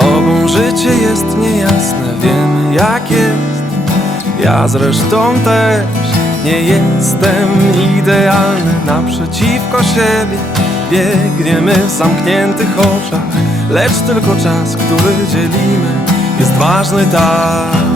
tobą życie jest niejasne, wiemy jak jest. Ja zresztą też nie jestem idealny Naprzeciwko siebie biegniemy w zamkniętych oczach. Lecz tylko czas, który dzielimy jest ważny tak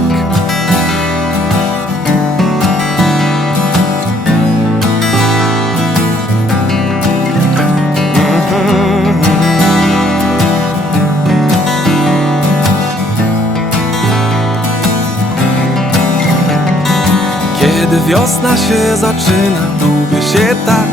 Kiedy wiosna się zaczyna, lubię się tak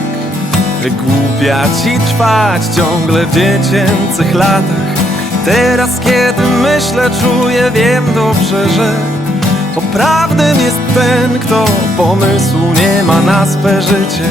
Wygłupiać i trwać ciągle w dziecięcych latach. Teraz kiedy myślę, czuję, wiem dobrze, że Poprawnym jest ten, kto pomysłu nie ma na swe życie.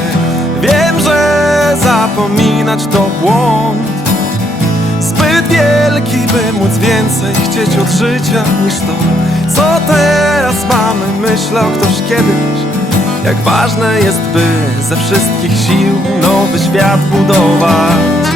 Wiem, że zapominać to błąd. Zbyt wielki, by móc więcej chcieć od życia niż to Co teraz mamy, myślał ktoś kiedyś Jak ważne jest, by ze wszystkich sił nowy świat budować.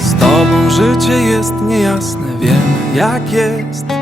Z tobą życie jest niejasne, wiem jak jest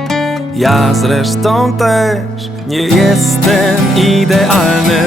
Ja zresztą też nie jestem idealny.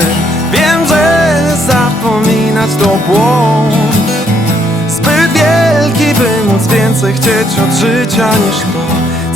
Wiem, że zapominać to błąd. Zbyt wielki, by móc więcej chcieć od życia niż to.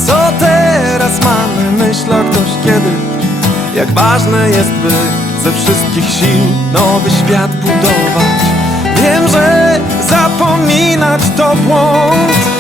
Co teraz mamy, myślał ktoś kiedyś Jak ważne jest, by ze wszystkich sił nowy świat budować. Wiem, że zapominać to błąd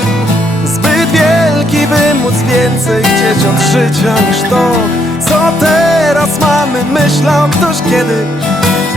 by móc więcej chcieć od życia niż to Co teraz mamy, myślał ktoś kiedyś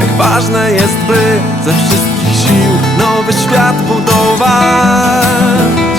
Jak ważne jest, by ze wszystkich sił nowy świat budować